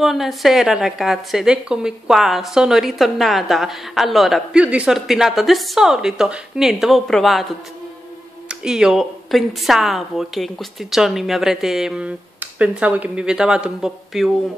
Buonasera ragazze. Ed eccomi qua, sono ritornata, allora più disordinata del solito, niente, avevo provato, io pensavo che in questi giorni mi avrete, mm, pensavo che mi vedevate un po' più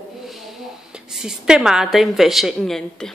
sistemata, invece niente,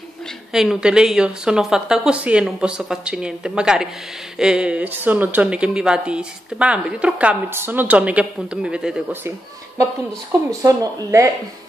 è inutile, io sono fatta così e non posso farci niente, magari eh, ci sono giorni che mi va di sistemarmi, di truccarmi, ci sono giorni che appunto mi vedete così, ma appunto siccome sono le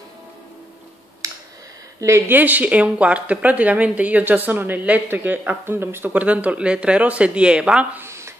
le 10 e un quarto. Praticamente io già sono nel letto che appunto mi sto guardando le tre rose di Eva.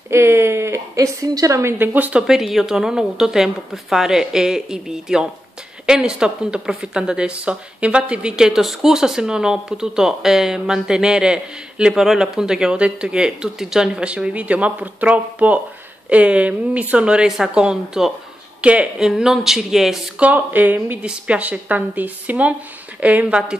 E, e sinceramente in questo periodo non ho avuto tempo per fare eh, i video. E ne sto appunto approfittando adesso. Infatti vi chiedo scusa se non ho potuto eh, mantenere le parole appunto che ho detto che tutti i giorni facevo i video ma purtroppo eh, mi sono resa conto che eh, non ci riesco e mi dispiace tantissimo. E infatti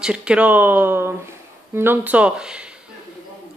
cercherò non so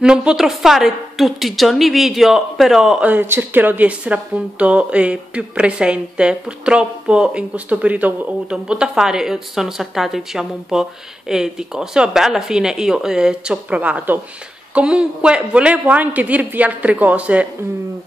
non potrò fare tutti i giorni video però eh, cercherò di essere appunto eh, più presente. Purtroppo in questo periodo ho avuto un po' da fare e sono saltate diciamo un po' eh, di cose. Vabbè alla fine io eh, ci ho provato. Comunque volevo anche dirvi altre cose mh, mm,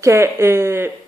che eh,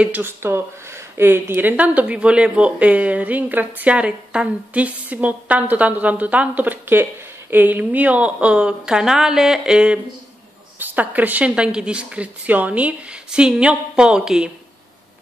è giusto eh, dire. Intanto vi volevo eh, ringraziare tantissimo, tanto tanto tanto tanto perché eh, il mio eh, canale eh, sta crescendo anche di iscrizioni. Sì, ne ho pochi,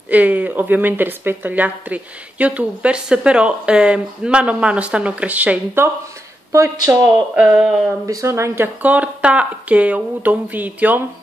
eh, ovviamente rispetto agli altri youtubers, però eh, mano a mano stanno crescendo. Poi eh, mi sono anche accorta che ho avuto un video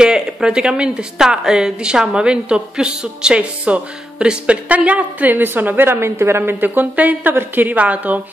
che praticamente sta eh, diciamo avendo più successo rispetto agli altri ne sono veramente veramente contenta perché è arrivato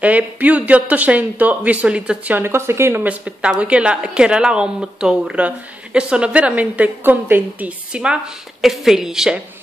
eh, più di 800 visualizzazioni cosa che io non mi aspettavo che, la, che era la home tour. E sono veramente contentissima e felice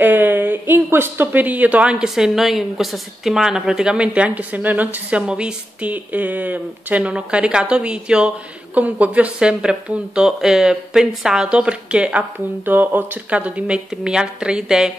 eh, in questo periodo, anche se noi in questa settimana praticamente, anche se noi non ci siamo visti, eh, cioè non ho caricato video, comunque vi ho sempre appunto eh, pensato perché appunto ho cercato di mettermi altre idee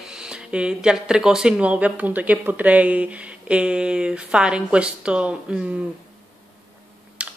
eh, di altre cose nuove appunto che potrei eh, fare in questo mh, mm,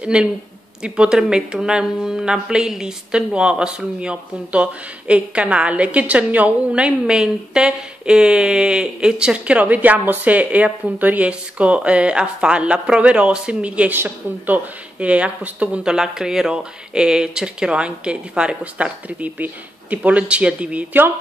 nel di poter mettere una, una, playlist nuova sul mio appunto eh, canale che già ne ho una in mente e, e cercherò vediamo se eh, appunto riesco eh, a farla. Proverò se mi riesce appunto eh, a questo punto la creerò e cercherò anche di fare quest'altri tipi tipologia di video.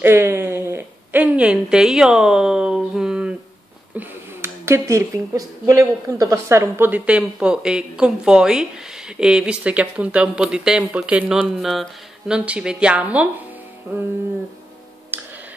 E, e niente io mh, mm, che dirvi, volevo appunto passare un po' di tempo eh, con voi, eh, visto che appunto è un po' di tempo che non, non ci vediamo. Mm.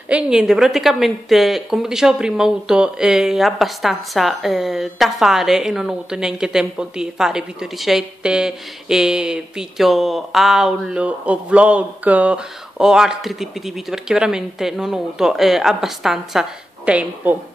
E niente, praticamente come dicevo prima ho avuto eh, abbastanza eh, da fare e non ho avuto neanche tempo di fare video ricette, video haul o vlog o altri tipi di video perché veramente non ho avuto eh, abbastanza tempo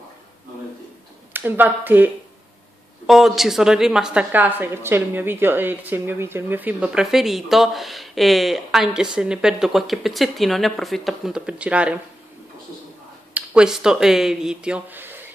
infatti oggi sono rimasta a casa che c'è il mio video, eh, il mio video, il mio film preferito e anche se ne perdo qualche pezzettino ne approfitto appunto per girare questo eh, video.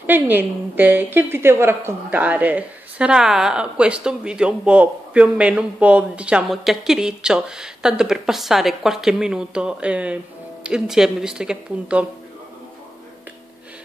E niente che vi devo raccontare? Sarà questo un video un po' più o meno un po' diciamo chiacchiericcio tanto per passare qualche minuto eh, insieme visto che appunto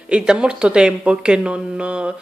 è da molto tempo che non,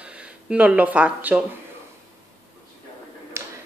non lo faccio.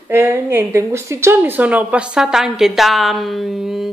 Eh, niente, in questi giorni sono passata anche da, mm,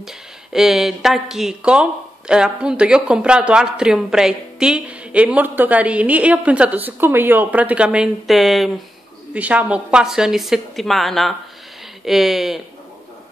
eh, da Kiko, eh, appunto che ho comprato altri ombretti e molto carini e ho pensato siccome io praticamente diciamo quasi ogni settimana eh,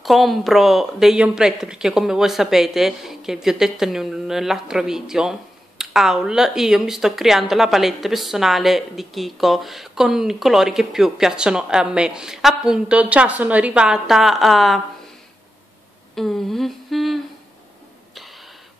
compro degli ombretti perché come voi sapete che vi ho detto nell'altro video Aul io mi sto creando la palette personale di Kiko con i colori che più piacciono a me. Appunto già sono arrivata a mm -hmm.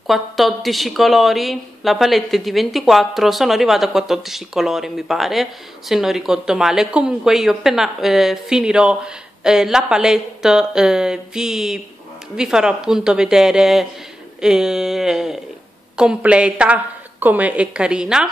14 colori. La palette di 24 sono arrivata a 14 colori mi pare se non ricordo male. Comunque io appena eh, finirò eh, la palette eh, vi, vi farò appunto vedere eh, completa come è carina.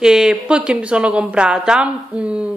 E poi che mi sono comprata mh, mm,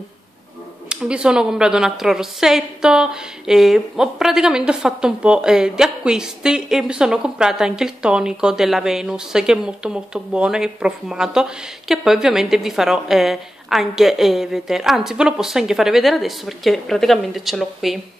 mi sono comprato un altro rossetto e ho praticamente fatto un po' eh, di acquisti e mi sono comprata anche il tonico della Venus che è molto molto buono e profumato che poi ovviamente vi farò eh, anche eh, vedere. Anzi ve lo posso anche fare vedere adesso perché praticamente ce l'ho qui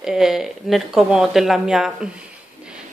eh, nel comodo della mia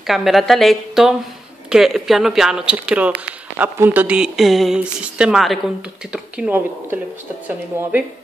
camera da letto che piano piano cercherò appunto di eh, sistemare con tutti i trucchi nuovi tutte le postazioni nuove.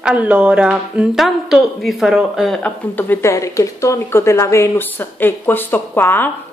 Allora intanto vi farò eh, appunto vedere che il tonico della Venus è questo qua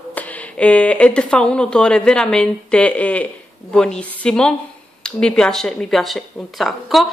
eh, ed fa un odore veramente eh, buonissimo. Mi piace, mi piace un sacco.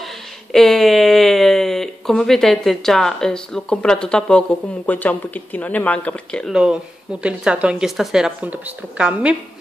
E come vedete già eh, l'ho comprato da poco comunque già un pochettino ne manca perché l'ho utilizzato anche stasera appunto per struccarmi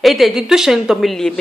ed è di 200 mm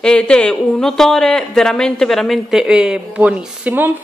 ed è un odore veramente veramente eh, buonissimo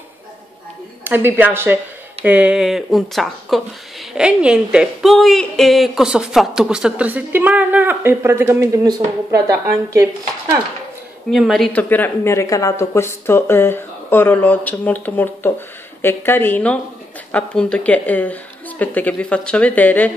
e mi piace eh, un sacco. E niente poi eh, cosa ho fatto quest'altra settimana? E praticamente mi sono comprata anche ah, mio marito mi ha regalato questo eh, orologio molto molto eh, carino appunto che eh, aspetta che vi faccio vedere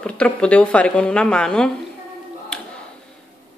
purtroppo devo fare con una mano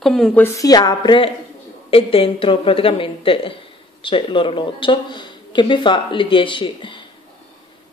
comunque si apre e dentro praticamente c'è l'orologio che mi fa le 10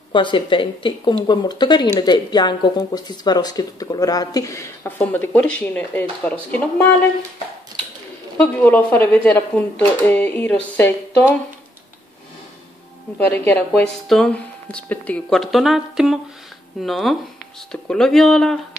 quasi 20 comunque molto carino ed è bianco con questi svaroschi tutti colorati a forma di cuoricino e svaroschi normale. Poi vi volevo fare vedere appunto eh, il rossetto. Mi pare che era questo. Aspetti che guardo un attimo. No questo è quello viola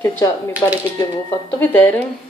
che già mi pare che vi avevo fatto vedere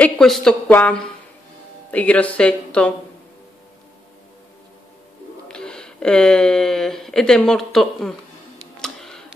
e questo qua il rossetto eh, ed è molto mm,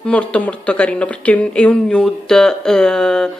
molto molto carino perché è un nude eh,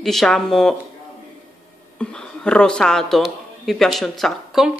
diciamo rosato. Mi piace un sacco.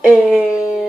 E,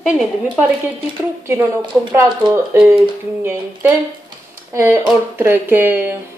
e niente mi pare che di trucchi non ho comprato eh, più niente. Eh, oltre che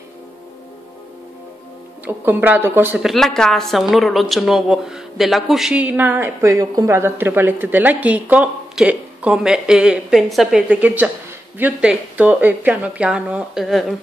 ho comprato cose per la casa, un orologio nuovo della cucina e poi ho comprato altre palette della Kiko che come eh, ben sapete che già vi ho detto eh, piano piano eh,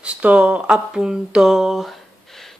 sto appunto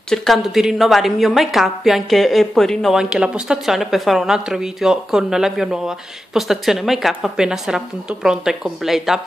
cercando di rinnovare il mio make up anche, e poi rinnovo anche la postazione poi farò un altro video con la mia nuova postazione make up appena sarà appunto pronta e completa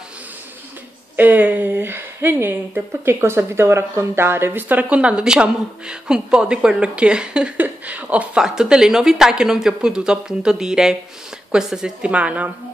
e, e, niente, poi che cosa vi devo raccontare? Vi sto raccontando diciamo un po' di quello che ho fatto, delle novità che non vi ho potuto appunto dire questa settimana.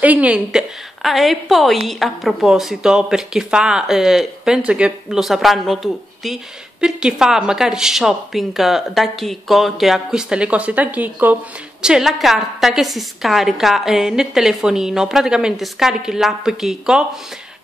E niente, ah, e poi a proposito, per chi fa, eh, penso che lo sapranno tutti, per chi fa magari shopping da Kiko, che acquista le cose da Kiko, c'è la carta che si scarica eh, nel telefonino, praticamente scarichi l'app Kiko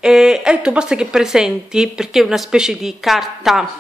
e, e tu basta che presenti, perché è una specie di carta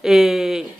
eh,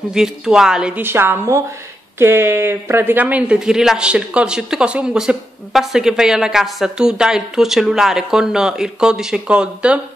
virtuale, diciamo, che praticamente ti rilascia il codice, tutte cose, comunque se basta che vai alla cassa, tu dai il tuo cellulare con il codice code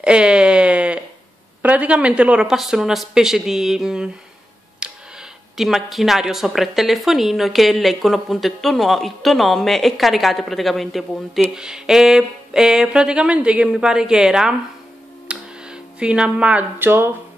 e praticamente loro passano una specie di di macchinario sopra il telefonino che leggono appunto il tuo, il tuo nome e caricate praticamente i punti. E, e, praticamente che mi pare che era fino a maggio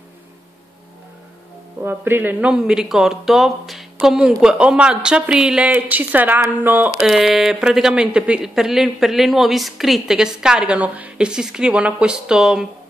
o aprile non mi ricordo. Comunque o maggio aprile ci saranno eh, praticamente per, le, per le nuove iscritte che scaricano e si iscrivono a questo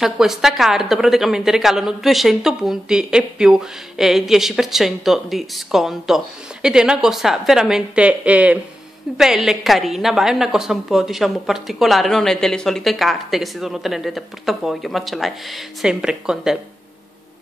a questa card praticamente regalano 200 punti e più eh, 10% di sconto. Ed è una cosa veramente eh, bella e carina ma è una cosa un po' diciamo particolare non è delle solite carte che si devono tenere nel portafoglio ma ce l'hai sempre con te.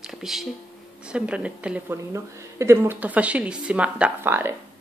Capisci? sempre nel telefonino. Ed è molto facilissima da fare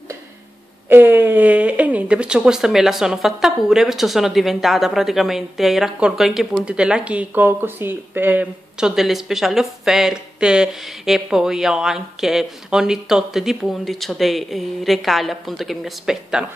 e, e, niente perciò questa me la sono fatta pure perciò sono diventata praticamente raccolgo anche i punti della Kiko così eh, ho delle speciali offerte e poi ho anche ogni tot di punti ho dei eh, recali appunto che mi aspettano.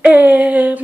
E,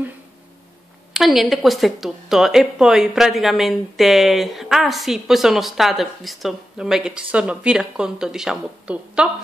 e niente questo è tutto. E poi praticamente ah sì poi sono stata visto ormai che ci sono vi racconto diciamo tutto.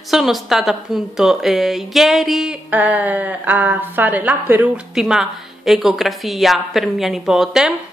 Sono stata appunto eh, ieri eh, a fare la penultima ecografia per mia nipote.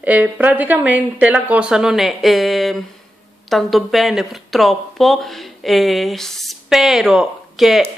E praticamente la cosa non è eh, tanto bene purtroppo. Spero che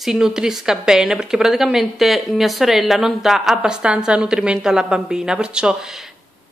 si nutrisca bene perché praticamente mia sorella non dà abbastanza nutrimento alla bambina perciò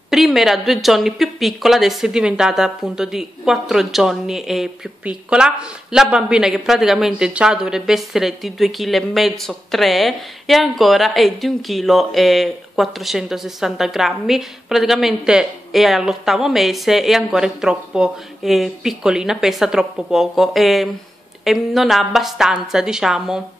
prima era due giorni più piccola adesso è diventata appunto di quattro giorni e più piccola. La bambina che praticamente già dovrebbe essere di due kg e mezzo 3 e ancora è di un chilo e 460 grammi. Praticamente è all'ottavo mese e ancora è troppo eh, piccolina pesa troppo poco. E e non ha abbastanza diciamo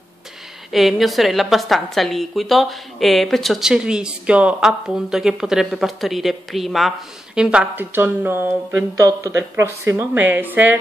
eh, mia sorella abbastanza liquido e perciò c'è il rischio appunto che potrebbe partorire prima. Infatti il giorno 28 del prossimo mese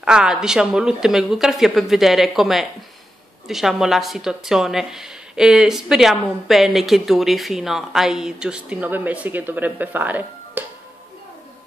ha diciamo l'ultima ecografia per vedere com'è diciamo la situazione. E speriamo bene che duri fino ai giusti nove mesi che dovrebbe fare.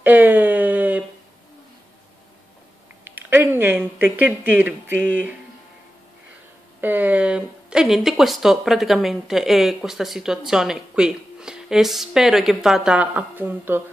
E e niente che dirvi? Eh, e niente questo praticamente è questa situazione qui. E spero che vada appunto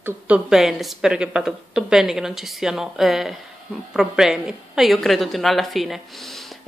tutto bene spero che vada tutto bene che non ci siano eh, problemi. Ma io credo di no alla fine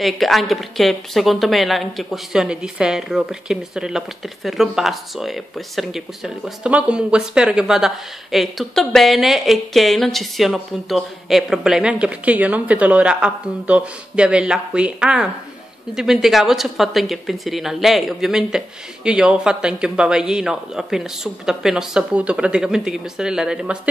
eh, anche perché secondo me è anche questione di ferro perché mia sorella porta il ferro basso e può essere anche questione di questo. Ma comunque spero che vada eh, tutto bene e che non ci siano appunto eh, problemi anche perché io non vedo l'ora appunto di averla qui. Ah dimenticavo ci ho fatto anche il pensierino a lei ovviamente. Io gli avevo fatto anche un bavaglino appena subito appena ho saputo praticamente che mia sorella era rimasta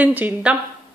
incinta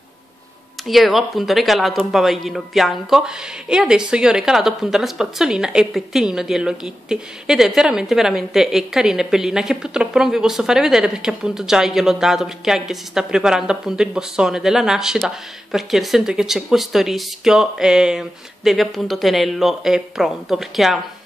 gli avevo appunto regalato un bavaglino bianco e adesso gli ho regalato appunto la spazzolina e pettinino di Hello Kitty. Ed è veramente veramente è carina e bellina che purtroppo non vi posso fare vedere perché appunto già gliel'ho dato perché anche si sta preparando appunto il bossone della nascita perché sento che c'è questo rischio e devi appunto tenerlo eh, pronto perché ha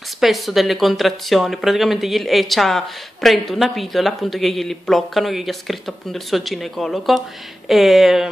spesso delle contrazioni. Praticamente gli, e c'ha, prende una pillola appunto che glieli bloccano che gli ha scritto appunto il suo ginecologo e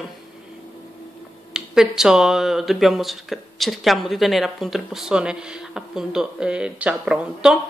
perciò cerca, cerchiamo di tenere appunto il bossone appunto eh, già pronto.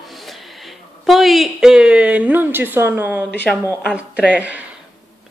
Poi eh, non ci sono diciamo altre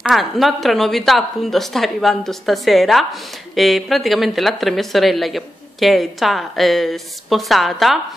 ah, un'altra novità appunto sta arrivando stasera. E praticamente l'altra mia sorella che, che è già eh, sposata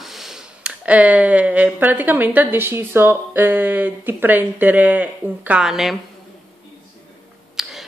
eh, praticamente ha deciso eh, di prendere un cane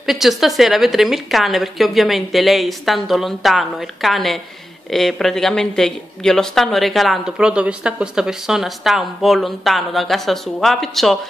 perciò stasera vedremo il cane perché ovviamente lei stando lontano il cane eh, praticamente glielo stanno regalando però dove sta questa persona sta un po' lontano da casa sua perciò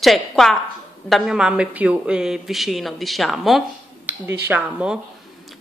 cioè qua da mia mamma è più eh, vicino diciamo diciamo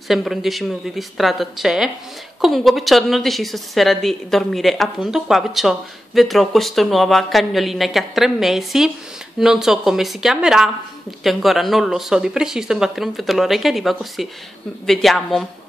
sempre un 10 minuti di strada c'è. Comunque perciò hanno deciso stasera di dormire appunto qua perciò vedrò questa nuova cagnolina che ha tre mesi non so come si chiamerà che ancora non lo so di preciso infatti non vedo l'ora che arriva così vediamo.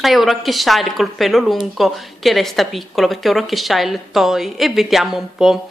È un Rockshire col pelo lungo che resta piccolo perché è un Rockshire toy e vediamo un po'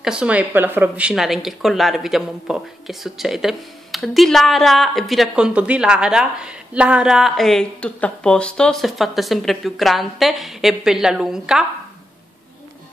casomai poi la farò avvicinare anche il collare vediamo un po' che succede. Di Lara vi racconto di Lara. Lara è tutta a posto si è fatta sempre più grande è bella lunga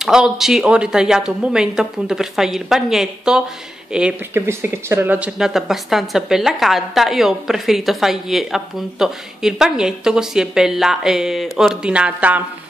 oggi ho ritagliato un momento appunto per fargli il bagnetto eh, perché ho visto che c'era la giornata abbastanza bella calda io ho preferito fargli appunto il bagnetto così è bella eh, ordinata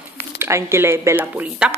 anche lei è bella pulita.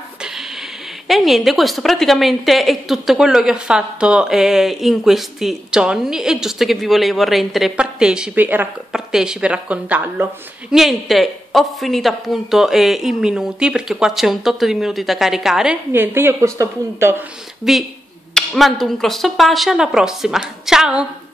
E niente questo praticamente è tutto quello che ho fatto eh, in questi giorni. È giusto che vi volevo rendere partecipi e, rac partecipi e raccontarlo. Niente ho finito appunto eh, i minuti perché qua c'è un tot di minuti da caricare. Niente io a questo punto vi mando un grosso bacio alla prossima. Ciao